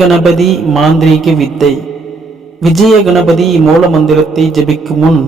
கணபதி மாந்திரீக வித்தை. விஜய கணபதி மூல மந்திரத்தை ஜபிக்கும் முன்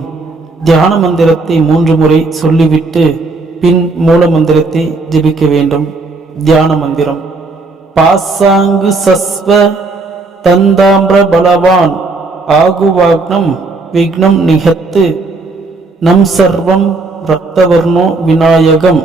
தியான மந்திரத்தை மூன்று முறை சொல்லிவிட்டு பின் மூல மந்திரத்தை ஜபிக்க வேண்டும். தியான மந்திரம். பாசாங்கு சஸ்வ தந்தாம்பிர பலவான் ஆகுவாக்னம் விக்னம் நிகத்து நம் சர்வம் ரத்தவர்ணோ விநாயகம்.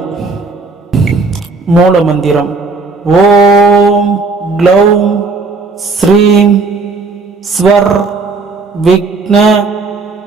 மூல மந்திரம் ஓம் க்ளௌம் ஸ்ரீம் ஸ்வர் விக்ன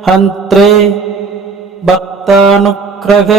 ஹந்த்ரே பக்தானுக்கிரக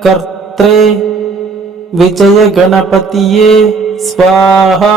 கர்த்ரே விஜய கணபதியே ஸ்வாஹா.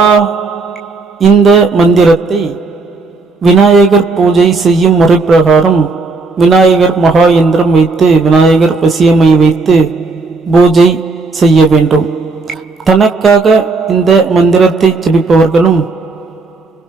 இந்த மந்திரத்தை விநாயகர் பூஜை செய்யும் முறை பிரகாரம் விநாயகர் மகா யந்திரம் வைத்து விநாயகர் பசியமை வைத்து பூஜை செய்ய வேண்டும். தனக்காக இந்த மந்திரத்தை ஜபிப்பவர்களும்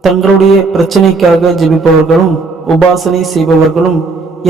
தங்களுடைய பிரச்சனைக்காக ஜெபிப்பவர்களும் உபாசனை செய்பவர்களும்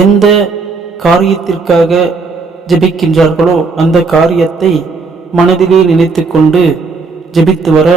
எந்த காரியத்திற்காக ஜெபிக்கின்றார்களோ அந்த காரியத்தை மனதிலே நினைத்து கொண்டு ஜெபித்து வர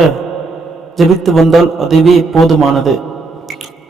ஜெபித்து வந்தால் அதுவே போதுமானது.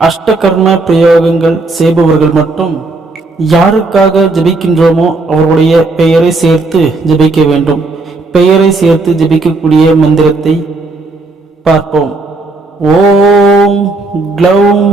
அஷ்டகர்ம பிரயோகங்கள் செய்பவர்கள் மட்டும் யாருக்காக ஜெபிக்கின்றோமோ அவருடைய பெயரை சேர்த்து ஜெபிக்க வேண்டும். பெயரை சேர்த்து ஜெபிக்கக்கூடிய மந்திரத்தை பார்ப்போம். ஓம் க்ளௌம்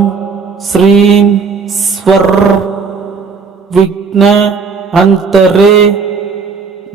ஸ்ரீம் ஸ்வர் விக்ன அந்தரே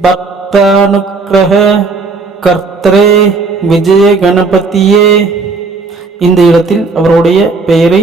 பக்தானுக்கிரக கர்த்தரே விஜய கணபதியே. இந்த இடத்தில் அவருடைய பெயரை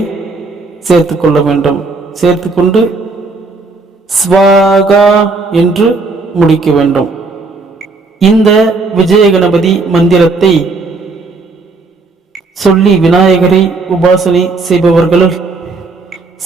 சேர்த்து கொள்ள வேண்டும். சேர்த்துக்கொண்டு ஸ்வாகா என்று முடிக்க வேண்டும். இந்த விஜய கணபதி மந்திரத்தை சொல்லி விநாயகரை உபாசனை செய்பவர்கள்.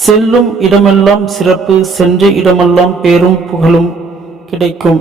செல்லும் இடமெல்லாம் சிறப்பு சென்ற இடமெல்லாம் பேரும் புகழும் கிடைக்கும்.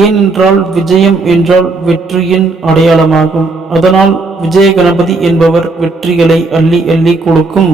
ஏனென்றால் விஜயம் என்றால் வெற்றியின் அடையாளமாகும். அதனால் விஜய கணபதி என்பவர் வெற்றிகளை அள்ளி அள்ளி கொடுக்கும்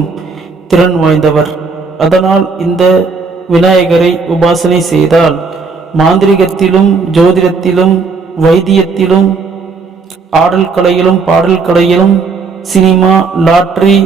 திறன் வாய்ந்தவர். அதனால் இந்த விநாயகரை உபாசனை செய்தால் மாந்திரிகத்திலும் ஜோதிடத்திலும் வைத்தியத்திலும் ஆடல் கலையிலும் பாடல் கலையிலும் சினிமா லாட்ரி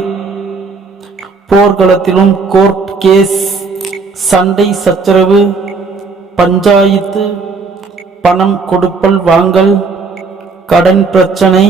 போர்க்களத்திலும் கோர்ட் கேஸ் சண்டை சச்சரவு பஞ்சாயத்து பணம் கொடுப்பல் வாங்கல் கடன் பிரச்சனை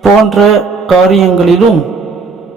போன்ற காரியங்களிலும்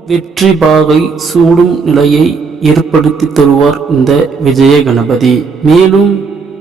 வெற்றி பாகை சூடும் நிலையை ஏற்படுத்தி தருவார் இந்த விஜய கணபதி. மேலும்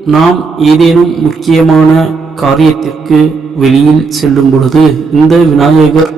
நாம் ஏதேனும் முக்கியமான காரியத்திற்கு வெளியில் செல்லும் பொழுது இந்த விநாயகர்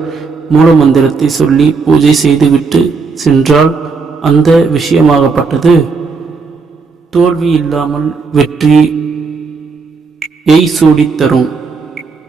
மூல மந்திரத்தை சொல்லி பூஜை செய்துவிட்டு சென்றால் அந்த விஷயமாகப்பட்டது. தோல்வி இல்லாமல் வெற்றி எய் சூடித்தரும்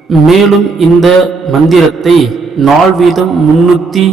மேலும் இந்த மந்திரத்தை நாள் வீதம் முன்னூத்தி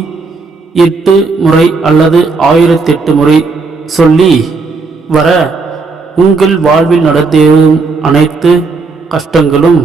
எட்டு முறை அல்லது ஆயிரத்தெட்டு முறை சொல்லி வர உங்கள் வாழ்வில் நடந்தேறும் அனைத்து கஷ்டங்களும்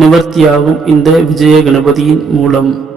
நிவர்த்தியாகும் இந்த விஜய கணபதியின் மூலம்.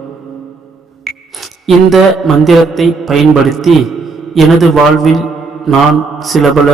இந்த மந்திரத்தை பயன்படுத்தி எனது வாழ்வில் நான் சில பல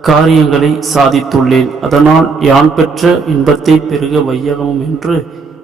காரியங்களை சாதித்துள்ளேன். அதனால் யான் பெற்ற இன்பத்தை பெருக வையகமும் என்று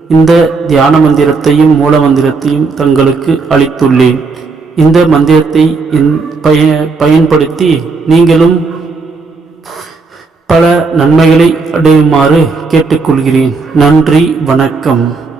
இந்த தியான மந்திரத்தையும் மூல மந்திரத்தையும் தங்களுக்கு அளித்துள்ளேன். இந்த மந்திரத்தை இந் பய பயன்படுத்தி நீங்களும் பல நன்மைகளை அடையுமாறு கேட்டுக்கொள்கிறேன். நன்றி வணக்கம்.